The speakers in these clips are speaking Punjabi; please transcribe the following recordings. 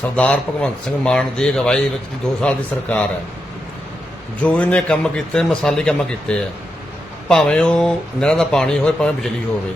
ਸਰਦਾਰ ਭਗਵੰਤ ਸਿੰਘ ਮਾਨ ਦੀ ਅਗਵਾਈ ਵਿੱਚ 2 ਸਾਲ ਦੀ ਸਰਕਾਰ ਹੈ। ਜੋ ਇਹਨੇ ਕੰਮ ਕੀਤੇ, ਮਸਾਲੀ ਕੰਮ ਕੀਤੇ ਆ। ਭਾਵੇਂ ਉਹ ਨਹਿਰਾਂ ਦਾ ਪਾਣੀ ਹੋਵੇ, ਭਾਵੇਂ ਬਿਜਲੀ ਹੋਵੇ।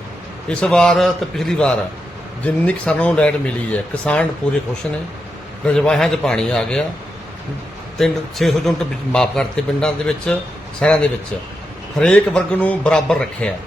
ਇਸ ਵਾਰ ਤੇ ਪਿਛਲੀ ਵਾਰ ਜਿੰਨੀ ਕਿਸਾਨਾਂ ਨੂੰ ਲਾਈਟ ਮਿਲੀ ਹੈ, ਕਿਸਾਨ ਪੂਰੇ ਖੁਸ਼ ਨੇ। ਰਜਵਾਹਿਆਂ 'ਚ ਪਾਣੀ ਆ ਗਿਆ। ਤਿੰਨ 600 ਯੂਨਿਟ ਮਾਫ ਕਰਤੇ ਪਿੰਡਾਂ ਦੇ ਵਿੱਚ, ਸ਼ਹਿਰਾਂ ਦੇ ਵਿੱਚ। ਹਰੇਕ ਵਰਗ ਨੂੰ ਬਰਾਬਰ ਰੱਖਿਆ।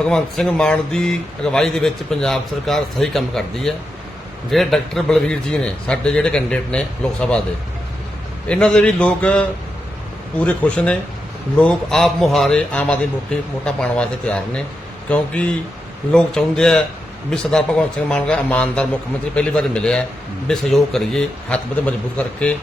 ਭਗਵੰਤ ਸਿੰਘ ਮਾਨ ਦੀ ਅਗਵਾਈ ਦੇ ਵਿੱਚ ਪੰਜਾਬ ਸਰਕਾਰ ਸਹੀ ਕੰਮ ਕਰਦੀ ਹੈ। ਜਿਹੜੇ ਡਾਕਟਰ ਬਲਵੀਰ ਜੀ ਨੇ ਸਾਡੇ ਜਿਹੜੇ ਕੈਂਡੀਡੇਟ ਨੇ ਲੋਕ ਸਭਾ ਦੇ ਇਹਨਾਂ ਦੇ ਵੀ ਲੋਕ ਪੂਰੇ ਖੁਸ਼ ਨੇ। ਲੋਕ ਆਪ ਮੁਹਾਰੇ ਆਮ ਆਦਮੀ ਮੋਟੀ ਮੋਟਾ ਪਾਉਣ ਵਾਸਤੇ ਤਿਆਰ ਨੇ ਕਿਉਂਕਿ ਲੋਕ ਚਾਹੁੰਦੇ ਆ ਵੀ ਸਰਦਾਰ ਭਗਵੰਤ ਸਿੰਘ ਮਾਨ ਦਾ ਇਮਾਨਦਾਰ ਮੁੱਖ ਮੰਤਰੀ ਪਹਿਲੀ ਵਾਰ ਮਿਲਿਆ ਵੀ ਸਹਿਯੋਗ ਕਰੀਏ ਹੱਥ ਬੰਦੇ ਮਜ਼ਬੂਤ ਕਰਕੇ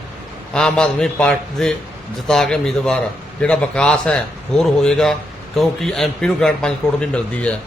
ਆਮ ਆਦਮੀ ਪਾਰਟੀ ਦੇ ਜਿਤਾ ਕੇ ਉਮੀਦਵਾਰ ਜਿਹੜਾ ਵਿਕਾਸ ਹੈ ਹੋਰ ਹੋਏਗਾ ਕਿਉਂਕਿ ਐਮਪੀ ਨੂੰ ਗ੍ਰਾਂਟ 5 ਕਰੋੜ ਵੀ ਮਿਲਦੀ ਹੈ।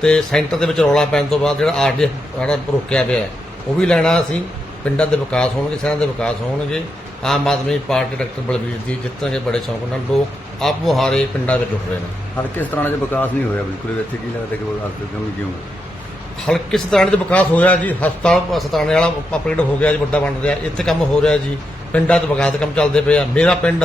ਤੇ ਸੈਂਟਰ ਦੇ ਵਿੱਚ ਰੌਲਾ ਪੈਣ ਤੋਂ ਬਾਅਦ ਜਿਹੜਾ ਆਰਡੀਐਫ ਸਾਡਾ ਰੋਕਿਆ ਪਿਆ ਹੈ, ਉਹ ਵੀ ਲੈਣਾ ਅਸੀਂ। ਪਿੰਡਾਂ ਦੇ ਵਿਕਾਸ ਹੋਣਗੇ ਸ਼ਹਿਰਾਂ ਦੇ ਵਿਕਾਸ ਹੋਣਗੇ। ਆਮ ਆਦਮੀ ਪਾਰਟੀ ਡਾਕਟਰ ਬਲਵੀਰ ਜੀ ਜਿੱਤਾਂਗੇ ਬੜੇ ਸ਼ੌਂਕ ਨਾਲ। ਲੋਕ ਆਪ ਮੁਹਾਰੇ ਪਿੰਡਾਂ ਵਿੱਚ ਉੱਠ ਰਹੇ ਨੇ। ਹਲਕੇ ਸਤਰਾਣਾ 'ਚ ਵਿਕਾਸ ਨਹੀਂ ਹੋਇਆ ਬਿਲਕੁਲ ਇੱਥੇ ਕੀ ਲੱਗਦਾ ਕਿ ਵਿਕਾਸ ਦੀ ਕਮੀ ਕਿਉਂ ਹੈ ਹਲਕੇ ਸਤਾਣੇ ਦੇ ਵਿਕਾਸ ਹੋਇਆ ਜੀ ਹਸਪਤਾਲ ਸਤਾਣੇ ਵਾਲਾ ਅਪਗ੍ਰੇਡ ਹੋ ਗਿਆ ਜੀ ਵੱਡਾ ਬਣ ਰਿਹਾ ਇੱਥੇ ਕੰਮ ਹੋ ਰਿਹਾ ਜੀ। ਪਿੰਡਾਂ 'ਚ ਵਿਕਾਸ ਕੰਮ ਚੱਲਦੇ ਪਏ ਆ। ਮੇਰਾ ਪਿੰਡ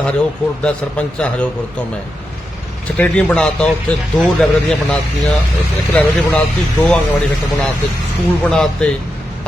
ਹਰਿਓਪੁਰ ਦਾ ਸਰਪੰਚ ਆ ਹਰਿਓਪੁਰ ਤੋਂ ਮੈਂ। ਸਟੇਡੀਅਮ ਬਣਾਤਾ ਉੱਥੇ ਦੋ ਲਾਇਬ੍ਰੇਰੀਆਂ ਬਣਾਤੀਆਂ ਇੱਕ- ਇੱਕ ਲਾਇਬ੍ਰੇਰੀ ਬਣਾਤੀ ਦੋ ਆਂਗਣਵਾੜੀ ਸੈਂਟਰ ਬਣਾਤੇ ਸਕੂਲ ਬਣਾਤੇ।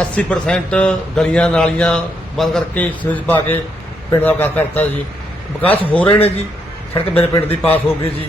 80% ਗਲੀਆਂ ਨਾਲੀਆਂ ਬੰਦ ਕਰਕੇ ਸੀਵਰੇਜ ਪਾ ਕੇ ਪਿੰਡ ਦਾ ਵਿਕਾਸ ਕਰਤਾ ਜੀ। ਵਿਕਾਸ ਹੋ ਰਹੇ ਨੇ ਜੀ। ਸੜਕ ਮੇਰੇ ਪਿੰਡ ਦੀ ਪਾਸ ਹੋ ਗਈ ਜੀ।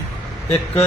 ਇੱਕ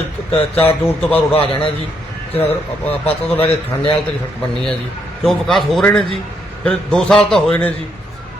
4 ਜੂਨ ਤੋਂ ਬਾਅਦ ਉਡਾ ਆ ਜਾਣਾ ਜੀ। ਜਨਗਰ ਪਾਤਰ ਤੋਂ ਲੈ ਕੇ ਖਾਨੇਵਾਲ ਤੱਕ ਸੜਕ ਬਣਨੀ ਹੈ ਜੀ। ਕਿਉਂ ਵਿਕਾਸ ਹੋ ਰਹੇ ਨੇ ਜੀ? ਫਿਰ 2 ਸਾਲ ਤਾਂ ਹੋਏ ਨੇ ਜੀ।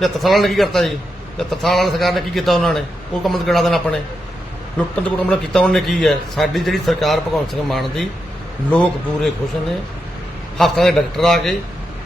ਤੇ ਸਾਲਾਂ ਨੇ ਕੀ ਕਰਤਾ ਜੀ? ਤੇ ਸਾਲ ਵਾਲੀ ਸਰਕਾਰ ਨੇ ਕੀ ਕੀਤਾ ਉਹਨਾਂ ਨੇ? ਉਹ ਕੰਮ ਤਾਂ ਦੇਣਾ ਆਪਣੇ। ਲੁੱਟਣ ਤੋਂ ਕੰਮ ਕੀਤਾ ਉਹਨਾਂ ਨੇ ਕੀ ਹੈ? ਸਾਡੀ ਜਿਹੜੀ ਸਰਕਾਰ ਭਗਵੰਤ ਸਿੰਘ ਮਾਨ ਦੀ, ਲੋਕ ਪੂਰੇ ਖੁਸ਼ ਨੇ। ਹਸਪਤਾਲਾਂ ਦੇ ਡਾਕਟਰ ਆ ਕੇ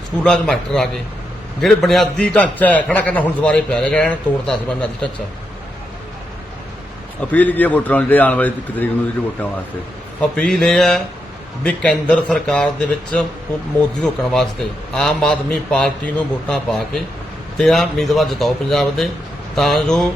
ਸਕੂਲਾਂ 'ਚ ਮਾਸਟਰ ਆ ਗਏ। ਜਿਹੜੇ ਬੁਨਿਆਦੀ ਢਾਂਚਾ ਹੈ ਖੜਾ ਕਰਨਾ ਹੁਣ ਦੁਬਾਰੇ ਪਿਆ ਰਿਹਾ ਜਿਹੜਾ ਇਹਨਾਂ ਨੇ ਤੋੜਤਾ ਸੀ ਬੁਨਿਆਦੀ ਢਾਂਚਾ। ਅਪੀਲ ਕੀ ਹੈ ਵੋਟਰਾਂ ਨੂੰ ਜਿਹੜੇ ਆਉਣ ਵਾਲੀ ਇੱਕ ਤਰੀਕ ਨੂੰ ਜਿਹੜੇ ਵੋਟਾਂ ਵਾਸਤੇ? ਅਪੀਲ ਇਹ ਹੈ ਵੀ ਕੇਂਦਰ ਸਰਕਾਰ ਦੇ ਵਿੱਚ ਮੋਦੀ ਰੋਕਣ ਵਾਸਤੇ ਆਮ ਆਦਮੀ ਪਾਰਟੀ ਨੂੰ ਵੋਟਾਂ ਪਾ ਕੇ ਤੇ ਆ ਉਮੀਦਵਾਰ ਜਿਤਾਓ ਪੰਜਾਬ ਦੇ ਤਾਂ ਜੋ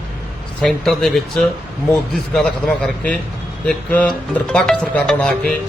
ਸੈਂਟਰ ਦੇ ਵਿੱਚ ਮੋਦੀ ਸਰਕਾਰ ਦਾ ਖਤਮਾ ਕਰਕੇ ਇੱਕ ਨਿਰਪੱਖ ਸਰਕਾਰ ਬਣਾ ਕੇ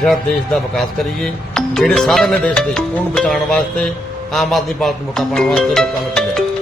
ਜਿਹੜਾ ਦੇਸ਼ ਦਾ ਵਿਕਾਸ ਕਰੀਏ। ਜਿਹੜੇ ਸਾਧਨ ਨੇ ਦੇਸ਼ ਦੇ, ਉਹਨੂੰ ਬਚਾਉਣ ਵਾਸਤੇ, ਆਮ ਆਦਮੀ ਪਾਰਟੀ ਨੂੰ ਵੋਟਾਂ ਪਾਉਣ ਵਾਸਤੇ ਲੋਕਾਂ ਨੂੰ ਕਿਹਾ